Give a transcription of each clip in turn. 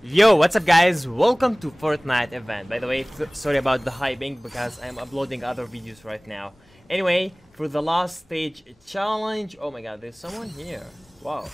Yo, what's up guys? Welcome to Fortnite event. By the way, sorry about the hyping because I'm uploading other videos right now. Anyway, for the last stage challenge, oh my god, there's someone here. Wow.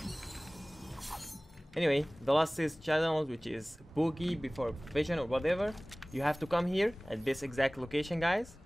Anyway, the last stage challenge which is Boogie before Vision or whatever, you have to come here at this exact location guys.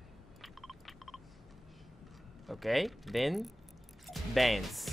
Okay, then dance.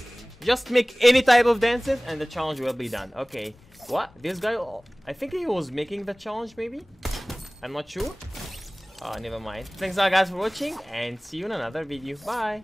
Just make any type of dances and the challenge will be done. Okay. What? This guy, I think he was making the challenge maybe? I'm not sure. Oh, never mind. Thanks a lot guys for watching and see you in another video. Bye!